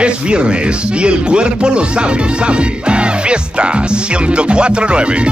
Es viernes y el cuerpo lo sabe, lo sabe. Fiesta 1049.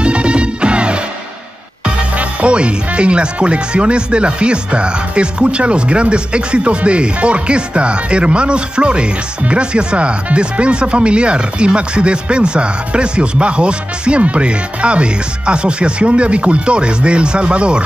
Hoy, en las colecciones de la fiesta, escucha los grandes éxitos de Orquesta Hermanos Flores, gracias a Despensa Familiar y Maxi Despensa. Precios bajos siempre. Aves, Asociación de Avicultores de El Salvador.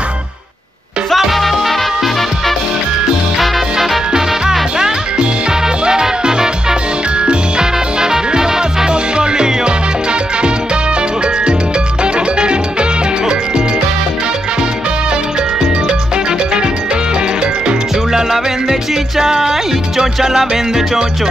Chicha y chocha la vende chocho.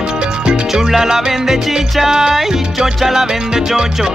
Chula la vende chicha y chocha la vende chocho.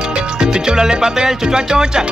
Si chula le patea el chocho a chocha,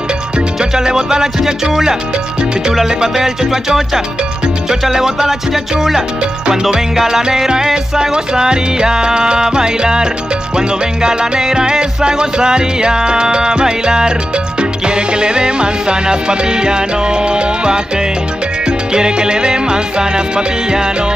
chocha le bota la chicha chula. Si chula le patea el chocho a chocha, chocha le bota la chicha chula. Cuando venga la negra esa gozaría bailar. Cuando venga la negra esa gozaría bailar. Quiere que le dé manzanas patilla, no baje. Quiere que le dé manzanas, patilla, no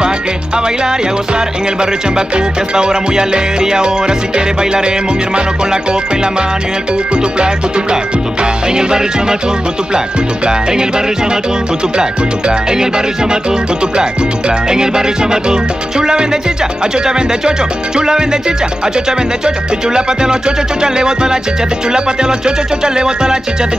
baje a bailar y a gozar en el barrio Chambacú, que hasta ahora muy alegre y ahora si quiere bailaremos, mi hermano con la copa en la mano y en el cu, cutupla, cutupla, cutupla. En el barrio Chambacú, cutupla, cutupla. En el barrio Chambacú, cutupla, cutupla. En el barrio Chambacú, cutupla, cutupla. En el barrio Chambacú. Chula vende chicha, a chocha vende chocho. Chula vende chicha, a chocha vende chocho. Te chula patea los chochos, chocha le bota la chicha. Te chula patea los chochos, chocha le bota la chicha. Te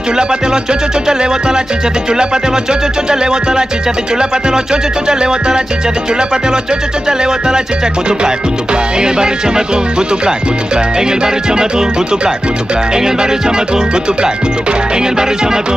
chula patea los chochos, chocha le bota la chicha. Te chula patea los chochos, chocha le bota la chicha. Te chula patea los chochos, chocha le bota la chicha. Te chula patea los chochos, chocha le bota la chicha. Cutupla, cutupla. En el barrio Chamacú, cutupla, cutupla. En el barrio Chamacú, cutupla, cutupla. En el barrio Chamacú, cutupla, cutupla. En el barrio Chamacú.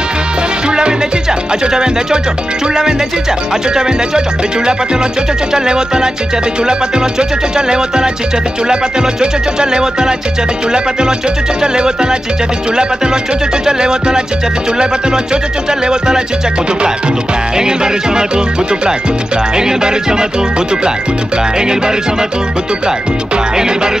A chocha vende chocho. Chula vende chicha, a chocha vende chocho. De chula patea los chochos, chocha le bota la chicha. De chula patea los chochos, chocha le bota la chicha. De chula patea los chochos, chocha le bota la chicha. De chula patea los chochos, chocha le bota la chicha. De chula patea los chochos, chocha le bota la chicha. De chula patea los chochos, chocha le bota la chicha. Cutupla, cutupla. En el barrio Chamacú, cutupla, cutupla. En el barrio Chamacú, cutupla, cutupla. En el barrio Chamacú, cutupla, cutupla. En el barrio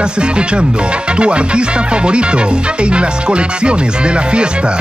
Estás escuchando tu artista favorito en las colecciones de la fiesta.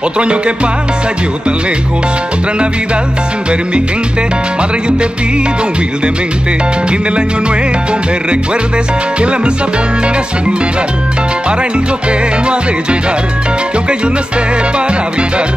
Otro año que pasa yo tan lejos, otra Navidad sin ver mi gente. Madre, yo te pido humildemente que en el año nuevo me recuerdes que la mesa pongas un lugar para el hijo que no ha de llegar. Que aunque yo no esté para brindar,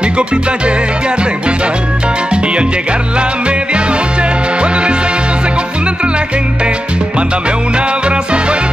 mi copita llegue a rebosar. Y al llegar la medianoche, cuando el ensayito se confunde entre la gente, mándame un abrazo fuerte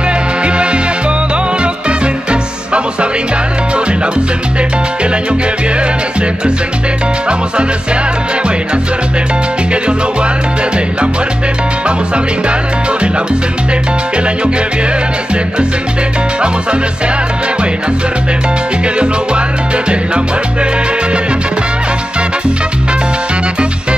Vamos a brindar con el ausente, que el año que viene se presente. Vamos a desearle buena suerte y que Dios lo guarde de la muerte. Vamos a brindar con el ausente, que el año que viene se presente. Vamos a desearle buena suerte y que Dios lo guarde de la muerte.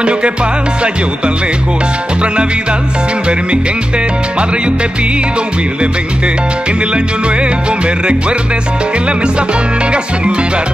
Otro año que pasa yo tan lejos, otra Navidad sin ver mi gente. Madre, yo te pido humildemente que en el año nuevo me recuerdes que en la mesa pongas un lugar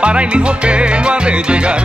para el hijo que no ha de llegar.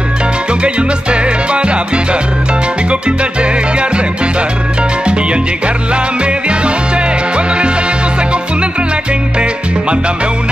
Que aunque yo no esté para brindar, mi copita llegue a reposar. Y al llegar la medianoche, cuando el desayuno se confunde entre la gente, mándame un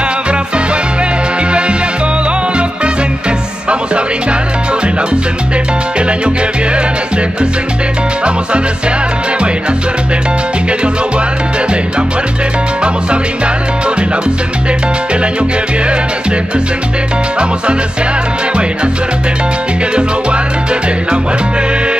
el ausente, que el año que viene se presente. Vamos a desearle buena suerte y que Dios lo guarde de la muerte. Vamos a brindar con el ausente, que el año que viene se presente. Vamos a desearle buena suerte y que Dios lo guarde de la muerte.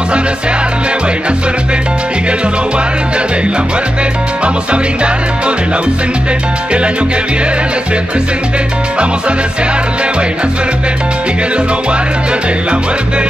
Vamos a desearle buena suerte y que Dios lo guarde de la muerte. Vamos a brindar por el ausente, que el año que viene se presente. Vamos a desearle buena suerte y que Dios lo guarde de la muerte.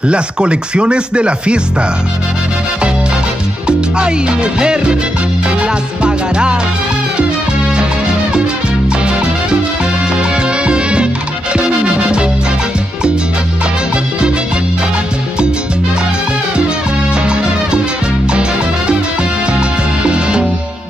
Las colecciones de la fiesta. Ay, mujer, las pagarás.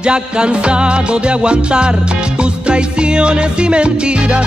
Ya cansado de aguantar tus traiciones y mentiras,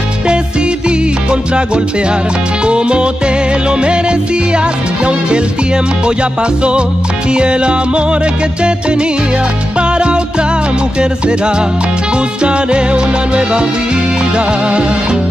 contragolpear como te lo merecías. Y aunque el tiempo ya pasó y el amor que te tenía para otra mujer será, buscaré una nueva vida.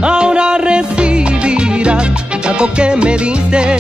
Ahora recibirás trato que me diste,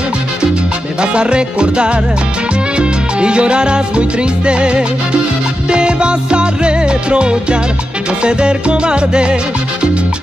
me vas a recordar y llorarás muy triste. Te vas a reprochar, no ceder cobarde,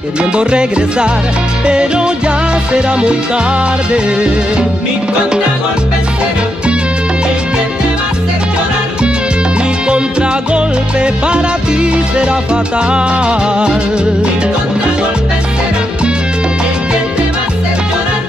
queriendo regresar, pero ya será muy tarde. Mi contragolpe será el que te va a hacer llorar. Mi contragolpe para ti será fatal. Mi contragolpe será el que te va a hacer llorar.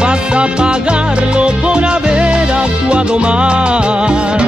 Vas a pagarlo por haber actuado mal.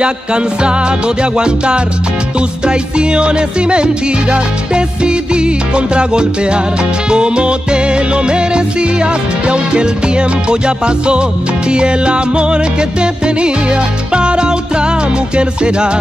Ya cansado de aguantar tus traiciones y mentiras, decidí contragolpear como te lo merecías. Y aunque el tiempo ya pasó y el amor que te tenía para otra mujer será,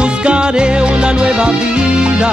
buscaré una nueva vida.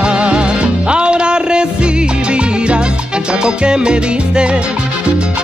Ahora recibirás el trato que me diste,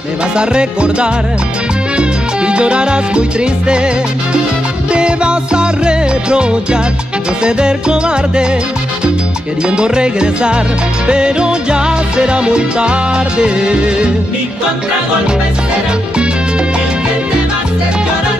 me vas a recordar y llorarás muy triste. Te vas a reprochar, no ceder cobarde, queriendo regresar, pero ya será muy tarde. Mi contragolpe será el que te va a hacer llorar.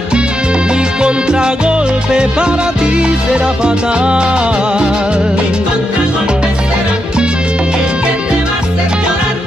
Mi contragolpe para ti será fatal. Mi contragolpe será el que te va a hacer llorar.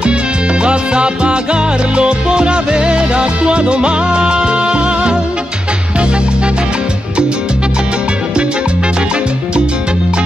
Vas a pagarlo por haber actuado mal.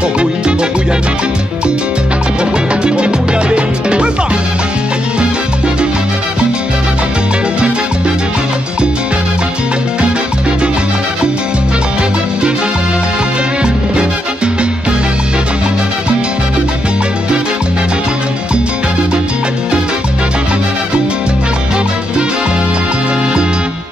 Oguy, Oguyale, Oguyale.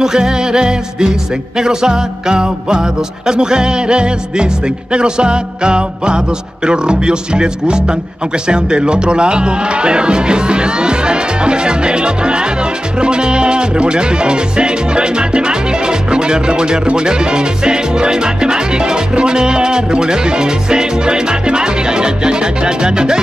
Mujeres dicen negros acabados, las mujeres dicen negros acabados, pero rubios si les gustan, aunque sean del otro lado. Pero rubios si les gustan, aunque sean del otro lado. Revolear, revoleático, Seguro y matemático. revolear, revolear, revoleático, Seguro y matemático. revolear, revoleático. Seguro y matemático. Ya, ya, ya, ya, ya, ya, ya.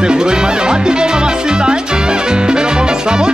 Seguro y matemático, mamacita, ¿eh? Pero con sabor.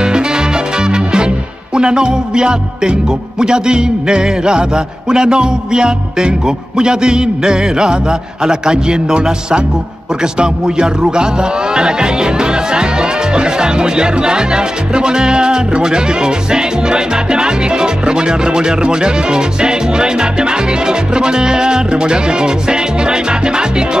Una novia tengo muy adinerada, una novia tengo muy adinerada. A la calle no la saco porque está muy arrugada. A la calle no la saco porque está muy urbana. Revolear, revoleático. Seguro y matemático. Revolear, revolear, revoleático. Seguro y matemático. Revolear, revoleático. Seguro y matemático.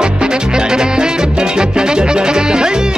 ¡Ey!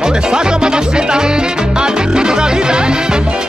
¡No te saco, mamacita! ¡Arrugadita!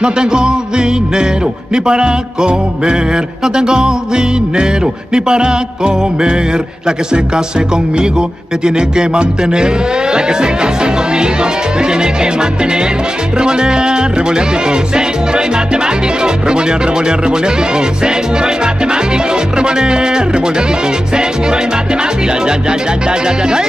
No tengo dinero ni para comer, no tengo dinero ni para comer. La que se case conmigo me tiene que mantener. La que se case conmigo me tiene que mantener. Revolear, revoleático, Seguro y matemático. revolear, revolear, revoleático, Seguro y matemático. revolear, revoleático. Seguro y matemático. Ya, ya, ya, ya, ya, ya, ya, ¡ay!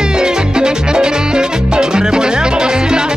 Revolea, mamacita,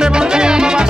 revolea, mamacita,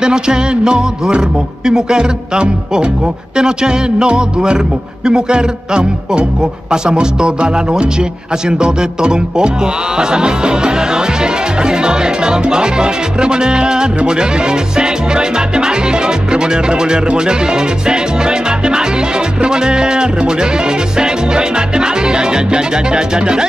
De noche no duermo, mi mujer tampoco. De noche no duermo, mi mujer tampoco. Pasamos toda la noche haciendo de todo un poco. Pasamos toda la noche haciendo de todo un poco. Revolear, revoleático. Seguro y matemático. Revolear, revolear, revoleático. Seguro y matemático. Revolear, revoleático. Seguro y matemático. Ya, ya, ya, ya, ya, ya, ya,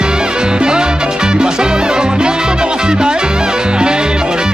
pasamos revoleando, mamacita,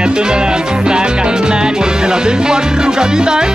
¿eh? Ay, ¿por qué tú no la sacas, Nari? Porque la tengo arrugadita, ¿eh?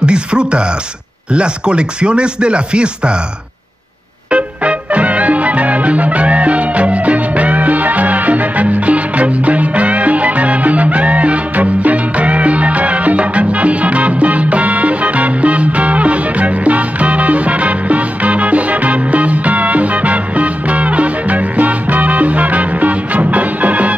Disfrutas las colecciones de la fiesta.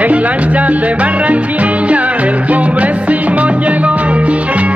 En lancha de Barranquilla. El pobre Simón llegó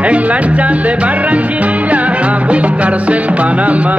en lancha de Barranquilla a buscarse en Panamá.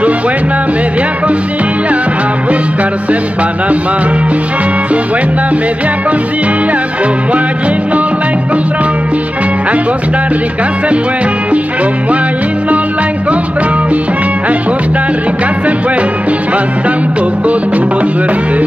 Su buena media cosilla a buscarse en Panamá. Su buena media cosilla como allí no la encontró. A Costa Rica se fue como allí. A Costa Rica se fue, mas tampoco tuvo suerte.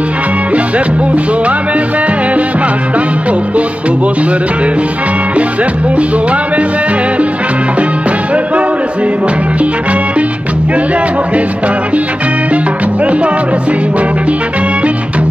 Y se puso a beber, mas tampoco tuvo suerte. Y se puso a beber. El pobre Simón, que lejos que está. El pobre Simón,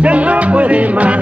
que no puede más.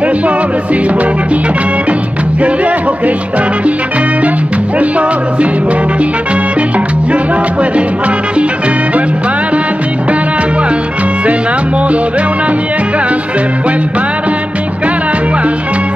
El pobre Simón, que viejo que está. El pobre Simón, ya no puede más. Fue para Nicaragua, se enamoró de una vieja, se fue para Nicaragua,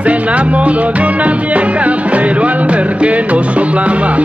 se enamoró de una vieja, pero al ver que no soplaba,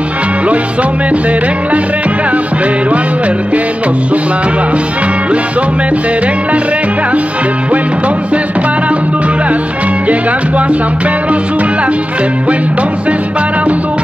lo hizo meter en la reja, pero al ver que no soplaba, lo hizo meter en la reja, se fue entonces para Honduras, llegando a San Pedro Sula, se fue entonces para Honduras,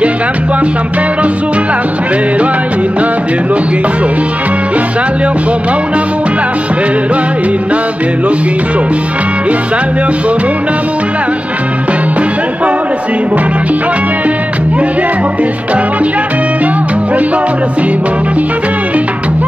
llegando a San Pedro Sula, pero ahí nadie lo quiso, y salió como una mula, pero ahí nadie lo quiso, y salió como una mula. El pobre Simón, oye, qué viejo que está, el pobre Simón,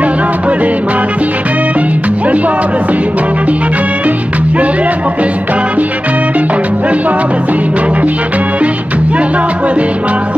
ya no puede más, el pobre Simón, qué viejo que está, puede más.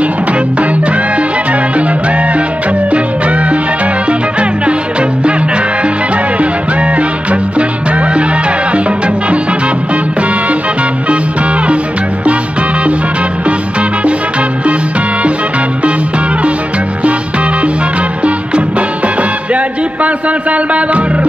De allí pasa El Salvador,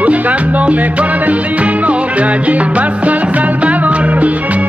buscando mejor destino. De allí pasa El Salvador,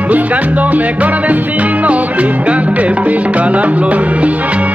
buscando mejor destino. Pica que pica la flor,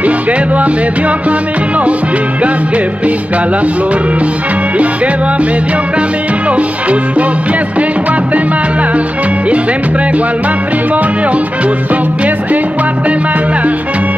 y quedo a medio camino. Pica que pica la flor, y quedo a medio camino. Puso pies en Guatemala y se entregó al matrimonio. Puso pies en Guatemala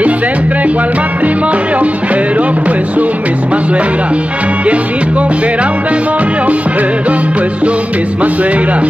y se entregó al matrimonio, pero fue su misma suegra quien dijo que era un demonio, pero fue su misma suegra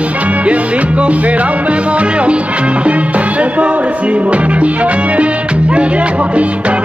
quien dijo que era un demonio. El pobre Simón, Oye, qué viejo que está.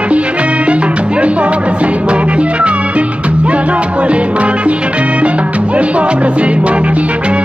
El pobre Simón, ya no puede más. El pobre Simón,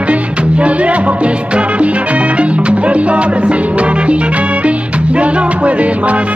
qué viejo que está. El pobre Simón, ya no puede más.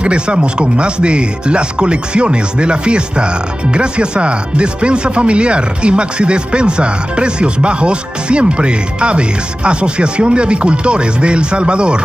Regresamos con más de las colecciones de la fiesta. Gracias a Despensa Familiar y Maxi Despensa. Precios bajos siempre. Aves, Asociación de Avicultores de El Salvador.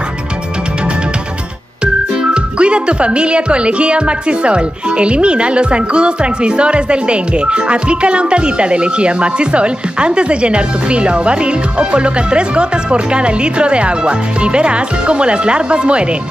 Cuida tu familia con lejía Maxisol. Elimina los zancudos transmisores del dengue. Aplica la untadita de lejía Maxisol antes de llenar tu pila o barril o coloca tres gotas por cada litro de agua y verás cómo las larvas mueren.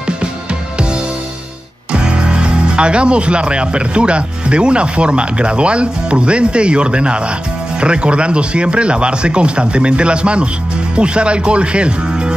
Hagamos la reapertura de una forma gradual, prudente y ordenada, recordando siempre lavarse constantemente las manos, usar alcohol gel,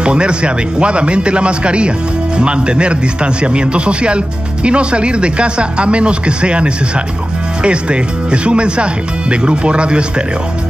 ponerse adecuadamente la mascarilla, mantener distanciamiento social y no salir de casa a menos que sea necesario. Este es un mensaje de Grupo Radio Estéreo.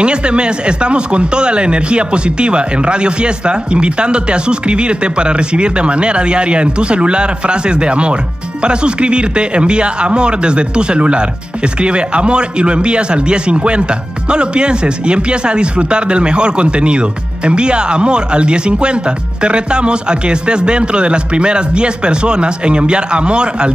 En este mes estamos con toda la energía positiva en Radio Fiesta, invitándote a suscribirte para recibir de manera diaria en tu celular frases de amor. Para suscribirte, envía amor desde tu celular. Escribe amor y lo envías al 1050. No lo pienses y empieza a disfrutar del mejor contenido. Envía amor al 1050. Te retamos a que estés dentro de las primeras 10 personas en enviar amor al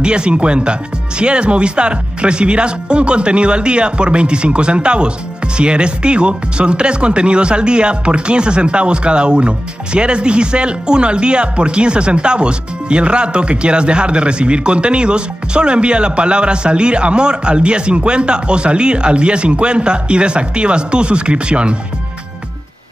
1050. Si eres Movistar, recibirás un contenido al día por 25 centavos. Si eres Tigo, son tres contenidos al día por 15 centavos cada uno. Si eres Digicel, uno al día por 15 centavos. Y el rato que quieras dejar de recibir contenidos, solo envía la palabra salir amor al 1050 o salir al 1050 y desactivas tu suscripción.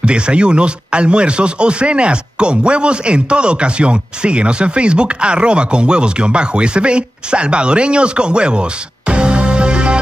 Desayunos, almuerzos o cenas, con huevos en toda ocasión. Síguenos en Facebook, arroba con huevos-sb, salvadoreños con huevos.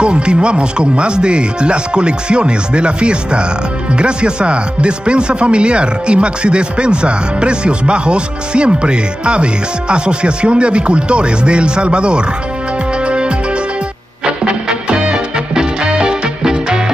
Continuamos con más de las colecciones de la fiesta. Gracias a Despensa Familiar y Maxi Despensa. Precios bajos siempre. Aves, Asociación de Avicultores de El Salvador.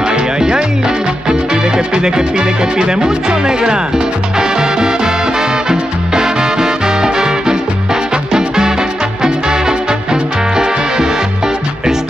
Ay, ay, ay. Pide que pide que pide que pide mucho, negra.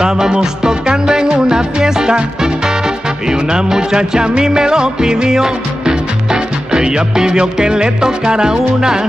Estábamos tocando en una fiesta y una muchacha a mí me lo pidió. Ella pidió que le tocara una,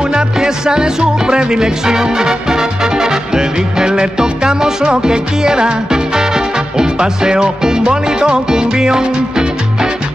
una pieza de su predilección. Le dije, le tocamos lo que quiera, un paseo, un bonito cumbión.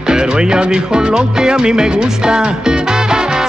Pero ella dijo lo que a mí me gusta,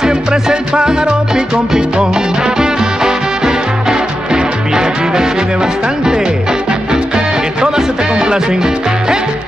siempre es el pájaro picón picón. Pide, pide, pide bastante, que todas se te complacen. ¡Eh!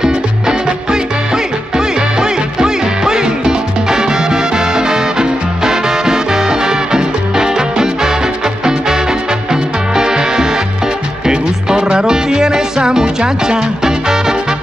Raro tiene esa muchacha,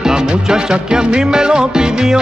la muchacha que a mí me lo pidió.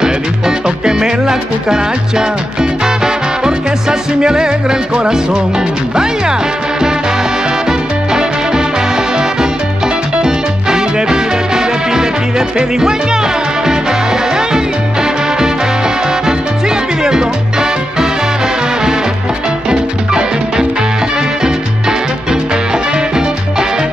Me dijo tóqueme la cucaracha, porque esa sí me alegra el corazón. ¡Vaya! Pide, pedigüeña. Sigue pidiendo.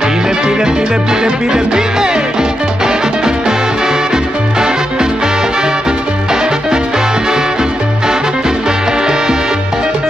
Pide, pide, pide, pide, pide, pide.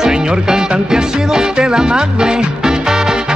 Señor cantante, ha sido usted amable.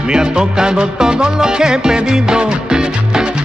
Me ha tocado todo lo que he pedido.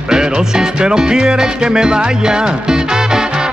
Pero si usted no quiere que me vaya,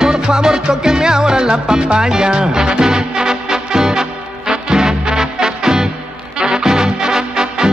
por favor tóqueme ahora la papaya.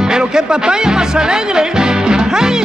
Pero qué papaya más alegre. ¡Ay!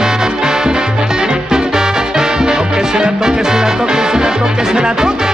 Tóquesela, tóquesela, tóquesela, tóquesela, tóquesela.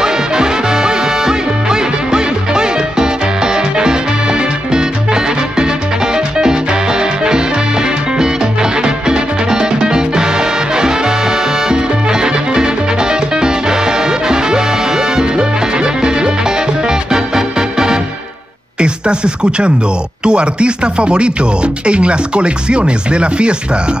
Estás escuchando tu artista favorito en las colecciones de la fiesta.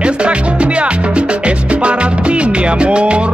Esta cumbia es para ti, mi amor.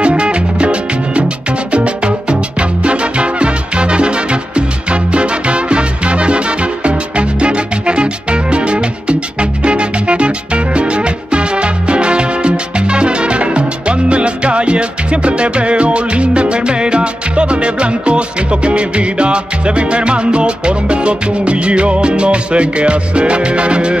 Veo, linda enfermera, toda de blanco, siento que mi vida se va enfermando por un beso tuyo, no sé qué hacer.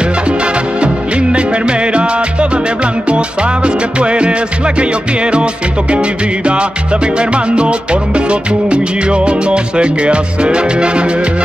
Linda enfermera, toda de blanco, sabes que tú eres la que yo quiero, siento que mi vida se va enfermando por un beso tuyo, no sé qué hacer.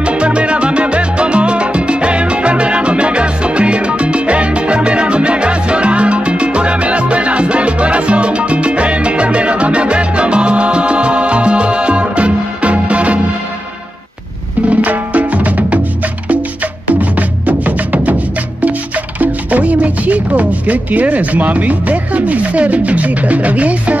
Quieres, mami? Déjame ser tu chica traviesa.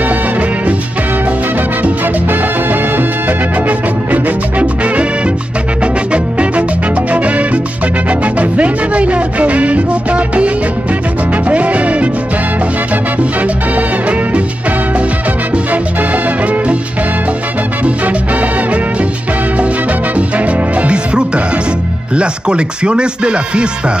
Colecciones de la fiesta.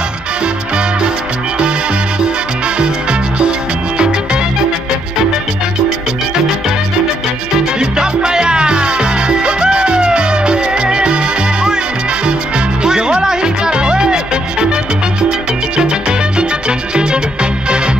Llegó la jícara,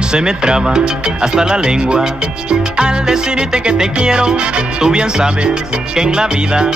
Se me traba hasta la lengua al decirte que te quiero. Tú bien sabes que en la vida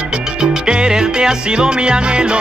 quererte ha sido mi anhelo.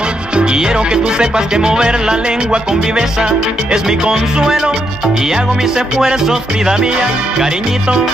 Quiero que tú sepas que mover la lengua con viveza es mi consuelo y hago mis esfuerzos, vida mía, cariñito,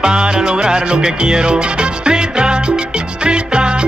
para lograr lo que quiero. Tritra, tritra,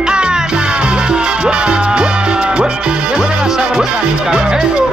Huele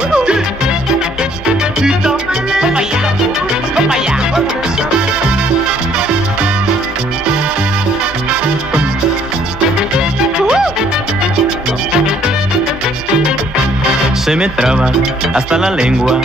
Me traba hasta la lengua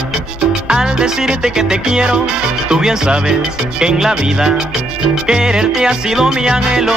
al decirte que te quiero. Tú bien sabes que en la vida quererte ha sido mi anhelo.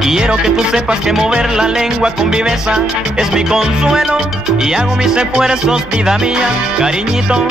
Quiero que tú sepas que mover la lengua con viveza es mi consuelo y hago mis esfuerzos, vida mía, cariñito,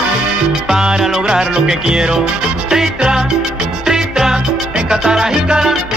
para lograr lo que quiero. Tritra, tritra, en Catara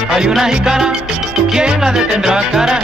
hay una jícara. ¿Quién la detendrá, cara?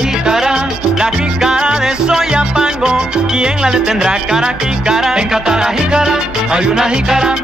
La jícara de Soyapango. ¿Quién la detendrá, cara jícara? En Catara jícara hay una jícara.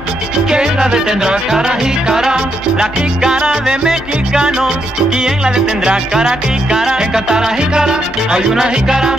¿Quién la detendrá, cara jícara? La jícara de mexicanos. ¿Quién la detendrá, cara jícara? En Catara jícara hay una jícara.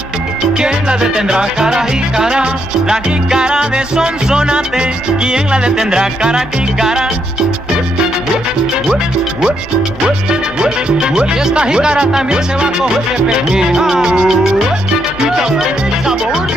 ¿Quién la detendrá, cara jícara? La jícara de Sonsonate. ¿Quién la detendrá, cara jícara? Y esta jícara también se va a coger de pequeña. sabor.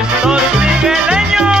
Estos migueleños.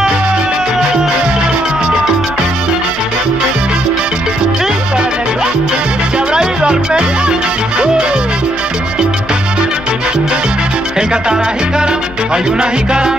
Se habrá ido Armenia. En Catara jícara hay una jícara.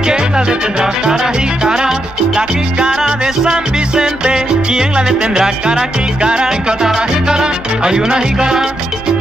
¿Quién la detendrá? Cara jícara. La jícara de San Vicente, ¿quién la detendrá? Cara jícara. En Catara jícara hay una jícara.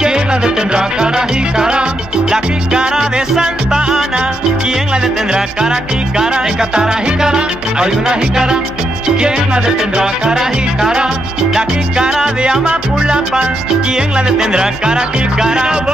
¿Quién la detendrá? Cara jícara. La jícara de Santa Ana, ¿quién la detendrá? Cara jícara. En Catara jícara hay una jícara. ¿Quién la detendrá? Cara jícara. La jícara de Amapulapa, ¿quién la detendrá? Cara jícara.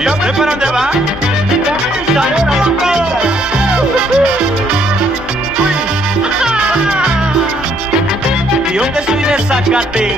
¿Y usted para dónde va? Zacate.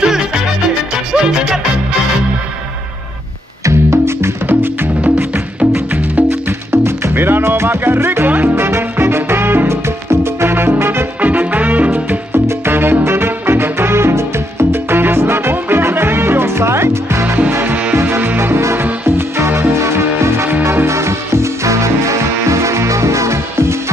Mira nomás qué rico, ¿eh?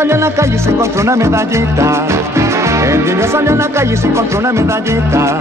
Salió a la calle y se encontró una medallita. El niño salió a la calle y se encontró una medallita.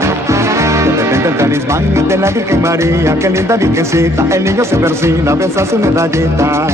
De repente el talismán de la Virgen María, qué linda virgencita, el niño se persina, besa su medallita.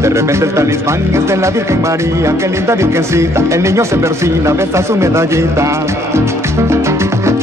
De repente el talismán es de la Virgen María, qué linda virgencita, el niño se persina, besa su medallita.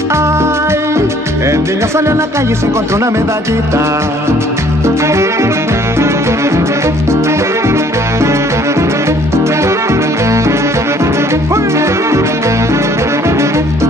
Ay, el niño salió a la calle y se encontró una medallita.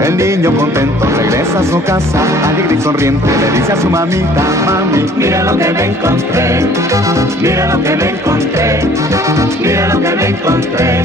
El niño contento regresa a su casa, alegre y sonriente, le dice a su mamita, mami, Mira lo que me encontré, mira lo que me encontré, mira lo que me encontré,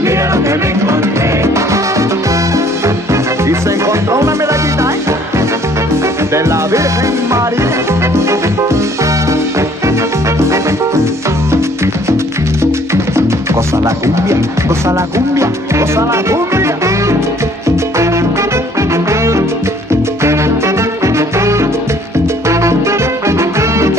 mira lo que me encontré. y se encontró una medallita ¿eh? de la Virgen María. Goza la cumbia, goza la cumbia, goza la cumbia.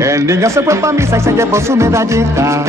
El niño se fue pa' misa y se llevó su medallita.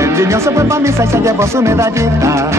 El niño se fue pa' misa y se llevó su medallita.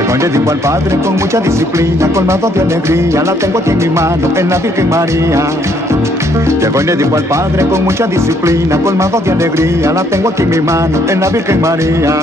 Llegó y le dijo al padre con mucha disciplina, colmado de alegría, la tengo aquí en mi mano, en la Virgen María. Llegó y le dijo al padre con mucha disciplina, colmado de alegría, la tengo aquí en mi mano, en la Virgen María.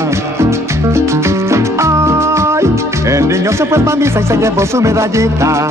Ay, el niño se fue pa' misa y se llevó su medallita.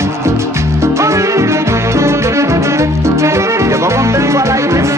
Llegó contento a la iglesia.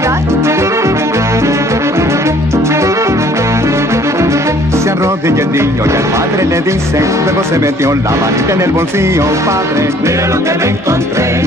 Se arrodilla el niño y el padre le dice, luego se metió la manita en el bolsillo, padre. Mira lo que me encontré,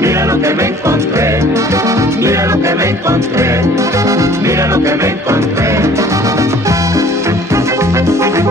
mira lo que me encontré, mira lo que me encontré, mira lo que me encontré.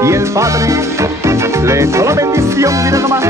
Y el padre le echó la bendición, mira nomás.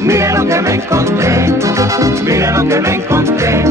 Mira lo que me encontré, mira lo que me encontré,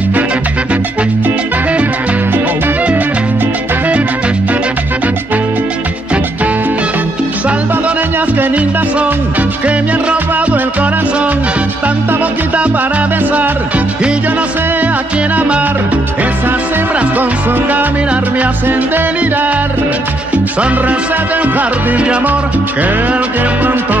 que el tiempo plantó.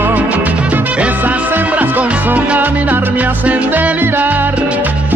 Esas hembras con su caminar me hacen delirar.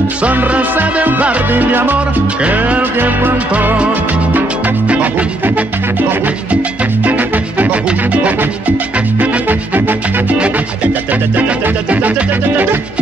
Son rosas de un jardín de amor que el tiempo Y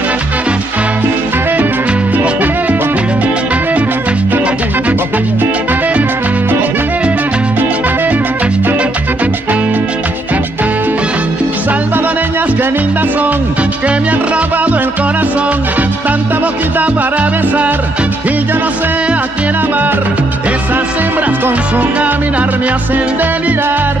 su caminar me hacen delirar,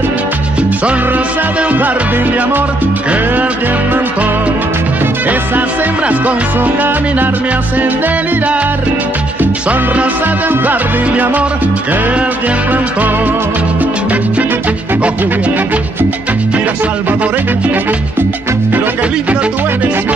son rosas de un jardín de amor que alguien plantó. Esas hembras con su caminar me hacen delirar, son rosas de un jardín de amor que alguien plantó. Cojuya, mira salvadoreña, pero qué linda tú eres,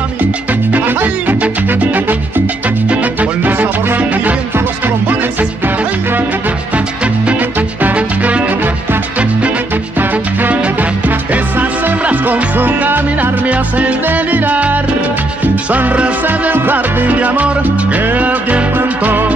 Son rosas de un jardín de amor que alguien plantó.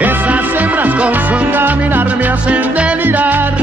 Esas hembras con su caminar me hacen delirar.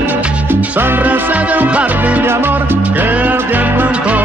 Son rosas de un jardín de amor que alguien plantó.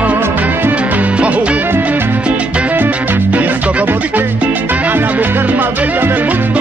Ojú. Y esto como dije, a la mujer más bella del mundo,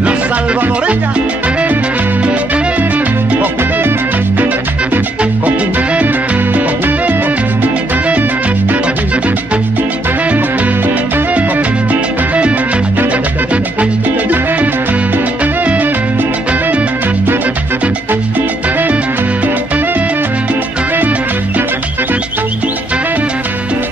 la salvadoreña.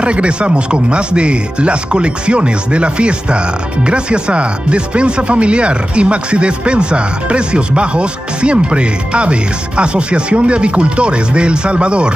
Regresamos con más de las colecciones de la fiesta. Gracias a Despensa Familiar y Maxi Despensa. Precios bajos siempre. Aves, Asociación de Avicultores de El Salvador.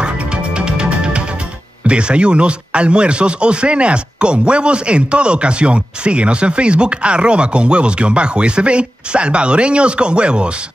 Desayunos, almuerzos o cenas, con huevos en toda ocasión. Síguenos en Facebook, arroba con huevos-sb, salvadoreños con huevos.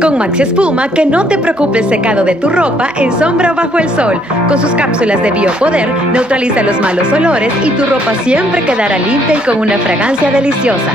Con Maxi Espuma, que no te preocupe el secado de tu ropa en sombra o bajo el sol. Con sus cápsulas de biopoder, neutraliza los malos olores y tu ropa siempre quedará limpia y con una fragancia deliciosa.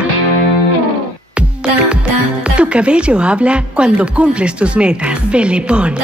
Tu cabello habla cuando cumples tus metas. Belepón.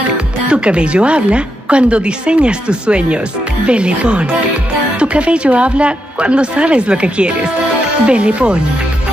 Tu cabello habla cuando diseñas tus sueños. Belepón. Tu cabello habla cuando sabes lo que quieres. Belepón.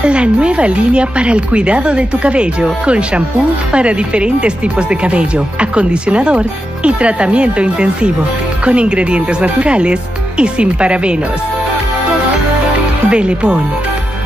La nueva línea para el cuidado de tu cabello, con shampoo para diferentes tipos de cabello, acondicionador y tratamiento intensivo, con ingredientes naturales y sin parabenos. Belepón,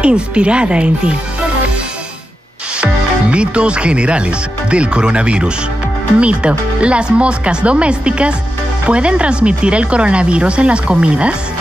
inspirada en ti. Mitos generales del coronavirus. Mito. ¿Las moscas domésticas pueden transmitir el coronavirus en las comidas?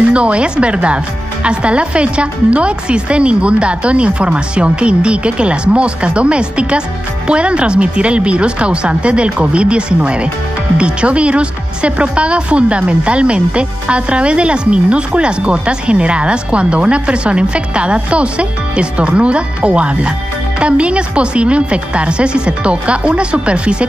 No es verdad. Hasta la fecha no existe ningún dato ni información que indique que las moscas domésticas puedan transmitir el virus causante del COVID-19. Dicho virus se propaga fundamentalmente a través de las minúsculas gotas generadas cuando una persona infectada tose, estornuda o habla. También es posible infectarse si se toca una superficie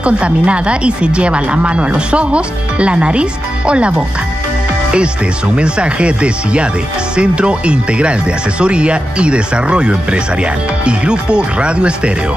contaminada y se lleva la mano a los ojos, la nariz o la boca. Este es un mensaje de CIADE, Centro Integral de Asesoría y Desarrollo Empresarial, y Grupo Radio Estéreo.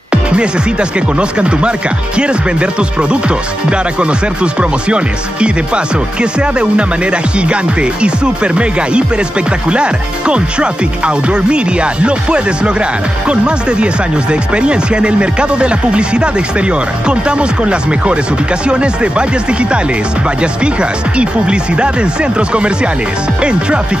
Necesitas que conozcan tu marca. Quieres vender tus productos, dar a conocer tus promociones y de paso que sea de una manera gigante y super mega hiper espectacular. Con Traffic Outdoor Media lo puedes lograr. Con más de 10 años de experiencia en el mercado de la publicidad exterior, contamos con las mejores ubicaciones de vallas digitales, vallas fijas y publicidad en centros comerciales. En Traffic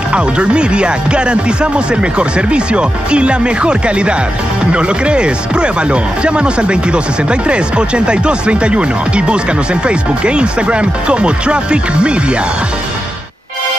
Outdoor Media garantizamos el mejor servicio y la mejor calidad. ¿No lo crees? Pruébalo. Llámanos al 2263-8231 y búscanos en Facebook e Instagram como Traffic Media.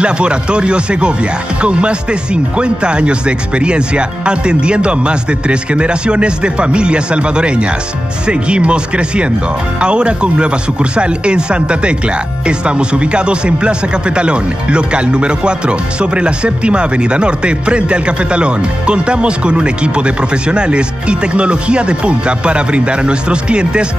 Laboratorio Segovia, con más de 50 años de experiencia atendiendo a más de tres generaciones de familias salvadoreñas. Seguimos creciendo, ahora con nueva sucursal en Santa Tecla. Estamos ubicados en Plaza Cafetalón, local número 4, sobre la séptima Avenida Norte, frente al Cafetalón. Contamos con un equipo de profesionales y tecnología de punta para brindar a nuestros clientes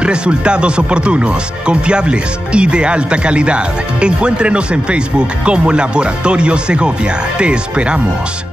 resultados oportunos, confiables y de alta calidad. Encuéntrenos en Facebook como Laboratorio Segovia. Te esperamos.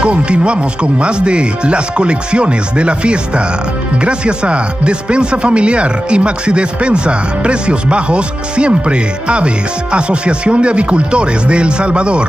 Continuamos con más de las colecciones de la fiesta. Gracias a Despensa Familiar y Maxi Despensa. Precios bajos siempre. Aves, Asociación de Avicultores de El Salvador.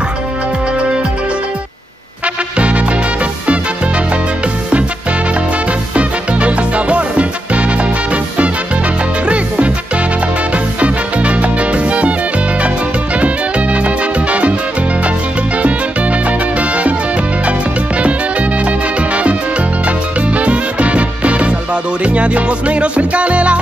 De ojos negros el canela,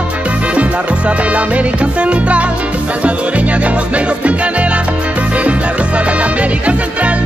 eres la rosa de la América Central. Salvadoreña de ojos negros el canela, eres la rosa de la América Central.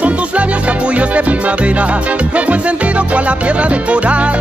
Son tus labios capullos de primavera, rojo encendido cual la piedra de coral.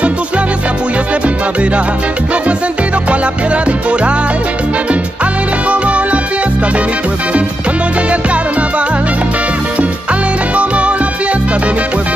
Son tus labios capullos de primavera, rojo encendido cual la piedra de coral. Alegre como la fiesta de mi pueblo, cuando llegue el carnaval. Alegre como la fiesta de mi pueblo,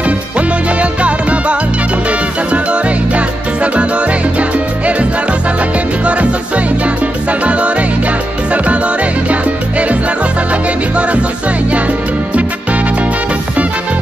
salvadoreña, eres la rosa la que mi corazón sueña. Salvadoreña, salvadoreña, eres la rosa la que mi corazón sueña.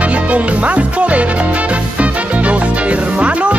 y con más poder, los hermanos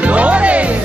Flores.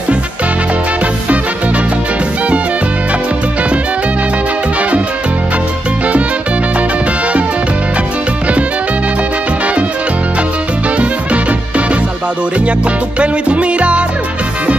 Salvadoreña con tu pelo y tu mirar,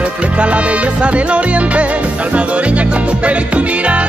refleja la belleza del oriente. Salvadoreña con tu pelo y tu mirar,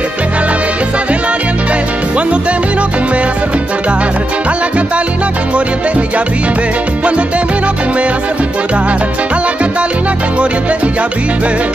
refleja la belleza del oriente. Cuando te miro tú me haces recordar a la Catalina que en Oriente ella vive. Cuando te miro tú me haces recordar a la Catalina que en Oriente ella vive.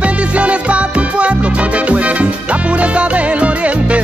Bendiciones para tu pueblo porque tú eres la pureza del Oriente.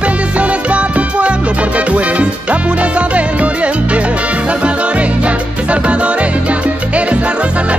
Bendiciones para tu pueblo porque tú eres la pureza del Oriente. Salvadoreña, salvadoreña,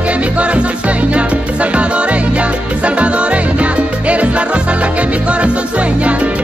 que mi corazón sueña. Salvadoreña, salvadoreña, eres la rosa la que mi corazón sueña.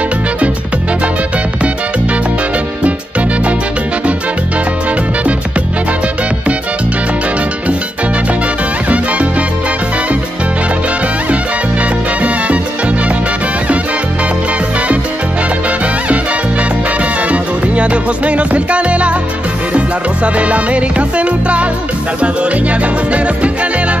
Ojos negros el canela, eres la rosa de la América Central. Salvadoreña de ojos negros que canela,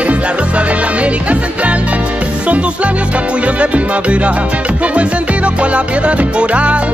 eres la rosa de la América Central. Son tus labios capullos de primavera, rojo encendido cual la piedra de coral.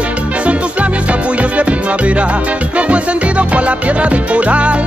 Son tus labios capullos de primavera, rojo encendido cual la piedra de coral.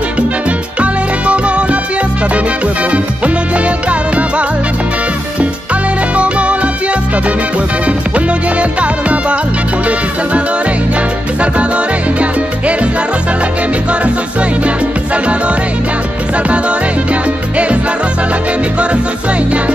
Alegre como la fiesta de mi pueblo, cuando llegue el carnaval. Fiesta de mi pueblo, cuando llegue el carnaval. Digo, Salvadoreña, salvadoreña, eres la rosa la que mi corazón sueña. Salvadoreña, salvadoreña, eres la rosa la que mi corazón sueña.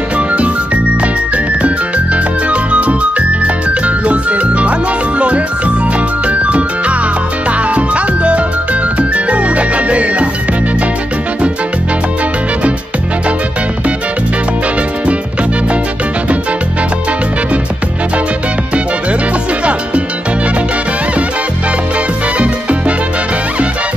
los hermanos Flores,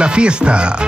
la fiesta.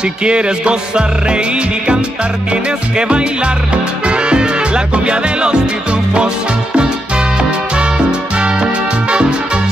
Si quieres gozar, reír y cantar, tienes que bailar la cumbia de los pitufos.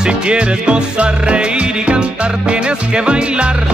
Si quieres gozar, reír tienes que bailar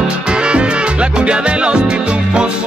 la cumbia de los pitufos.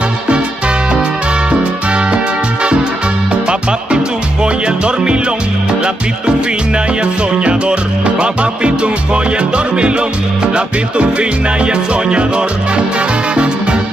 Papá pitufo y el dormilón, la pitufina y el soñador. Papá pitufo y el dormilón, la pitufina y el soñador.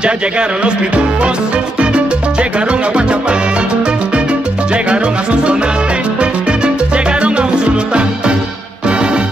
Ya llegaron los pitufos, llegaron a Guachapán, llegaron a Sonsonate, llegaron a Usulután.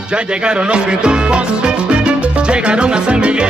Ya llegaron los pitufos, llegaron a San Miguel,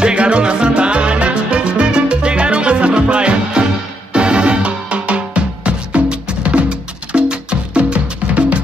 llegaron a Santa Ana, llegaron a San Rafael.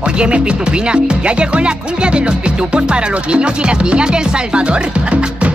Óyeme, Pitufina, ya llegó la cumbia de los pitufos para los niños y las niñas del Salvador.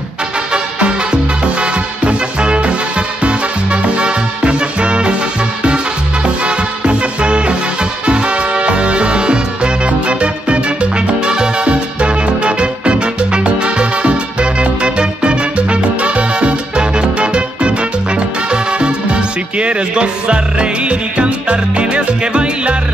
quieres gozar, reír y cantar, tienes que bailar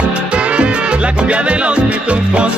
la cumbia de los pitufos.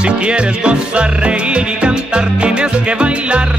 Si quieres gozar, reír y cantar, tienes que bailar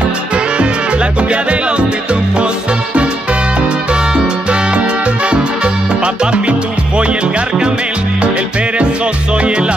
la cumbia de los pitufos. Papá pitufo y el gargamel,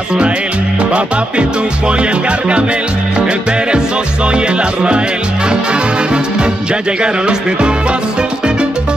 azrael. Papá pitufo y el gargamel, el perezoso y el azrael. Ya llegaron los pitufos,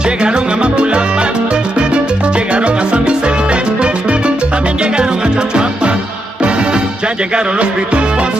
llegaron a Mapulapa, llegaron a San Vicente, también llegaron a Chachuapa. Ya llegaron los pitufos,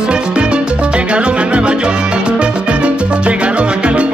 llegaron a Nueva York, llegaron a California,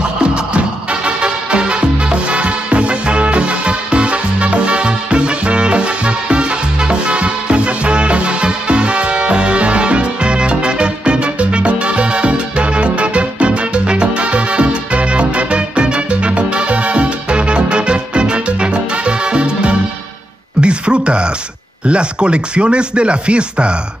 las colecciones de la fiesta.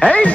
¡Hey!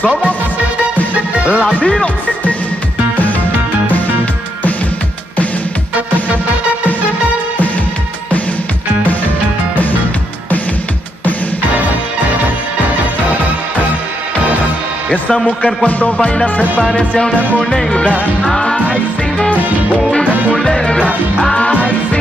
Somos latinos. Esa mujer cuando baila se parece a una culebra. Ay, sí, culebra. Ay, sí,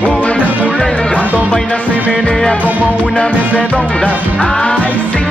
una culebra. Cuando baila se menea como una mecedora. Ay, sí,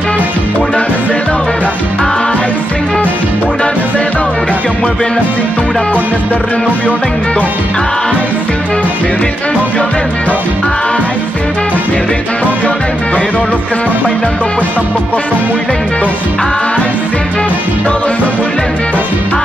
una mecedora. Ay, sí, una mecedora. Y que mueve la cintura con este ritmo violento. Ay, sí, mi ritmo violento. Ay, sí, mi ritmo violento. Pero los que están bailando pues tampoco son muy lentos. Ay, sí, todos son muy lentos. Ay,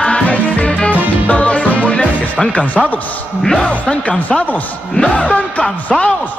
¿Están cansados? No. ¿Están cansados? No. ¿Están cansados?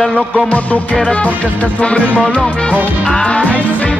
Báilalo como tú quieras porque este es un ritmo loco. Ay, sí,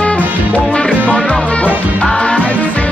un ritmo loco. Ay, sí,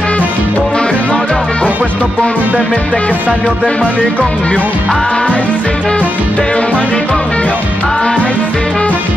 un ritmo loco. Compuesto por un demente que salió del manicomio. Ay, sí, de un manicomio. Ay, sí,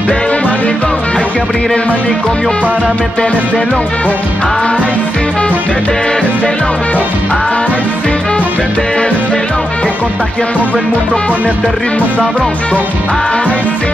de un manicomio. Hay que abrir el manicomio para meter este loco. Ay, sí, meter este loco. Ay, sí, meter este loco. Contagia a todo el mundo con este ritmo sabroso. Ay, sí,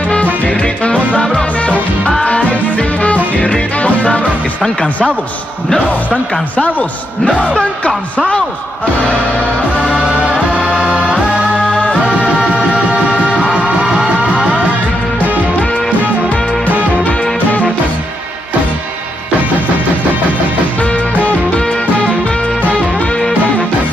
mi ritmo sabroso. Ay, sí, mi ritmo sabroso. ¿Están cansados? No. ¿Están cansados? No. ¿Están cansados? Que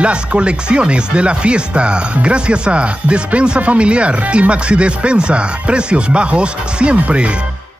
las colecciones de la fiesta gracias a Despensa Familiar y Maxi Despensa. Precios bajos siempre.